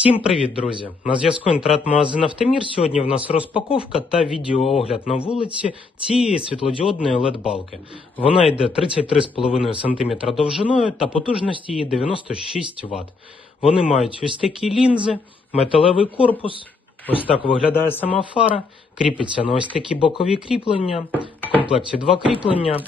Всім привіт, друзі! На зв'язку інтернет-магазин Автомір. Сьогодні в нас розпаковка та відеоогляд на вулиці цієї світлодіодної LED-балки. Вона йде 33,5 см довжиною та потужність її 96 Вт. Вони мають ось такі лінзи, металевий корпус. Ось так виглядає сама фара. Кріпиться на ось такі бокові кріплення. В комплекті два кріплення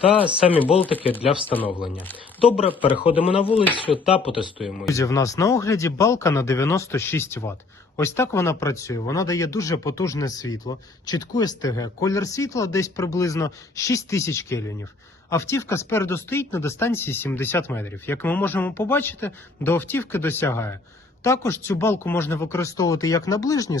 та самі болтики для встановлення. Добре, переходимо на вулицю та потестуємо. Друзі, в нас на огляді балка на 96 Вт. Ось так вона працює. Вона дає дуже потужне світло, чітку СТГ. Колір світла десь приблизно 6000 кельвінів. Автівка спереду стоїть на дистанції 70 метрів. Як ми можемо побачити, до автівки досягає. Також цю балку можна використовувати як на ближнє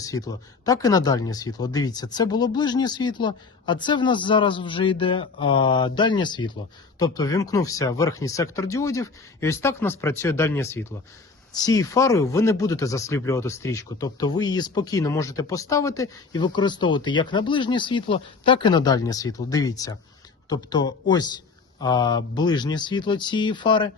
світло, так і на дальнє світло. Дивіться, це було ближнє світло, а це в нас зараз вже йде а, дальнє світло. Тобто вімкнувся верхній сектор діодів, і ось так в нас працює дальнє світло. Цією фарою ви не будете засліплювати стрічку, тобто ви її спокійно можете поставити і використовувати як на ближнє світло, так і на дальнє світло. Дивіться. Тобто, ось а, ближнє світло цієї фари,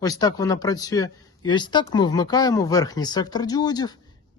ось так вона працює. І ось так ми вмикаємо верхній сектор діодів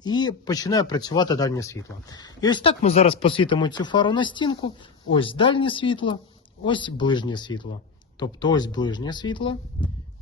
і починає працювати дальнє світло. І ось так ми зараз посвітимо цю фару на стінку. Ось дальнє світло, ось ближнє світло. Тобто ось ближнє світло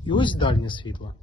і ось дальнє світло.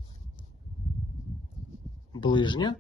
Ближнє,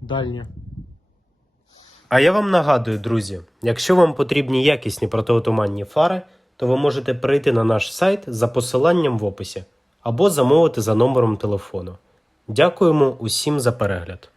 дальнє. А я вам нагадую, друзі, якщо вам потрібні якісні протиотуманні фари, то ви можете прийти на наш сайт за посиланням в описі або замовити за номером телефону. Дякуємо усім за перегляд.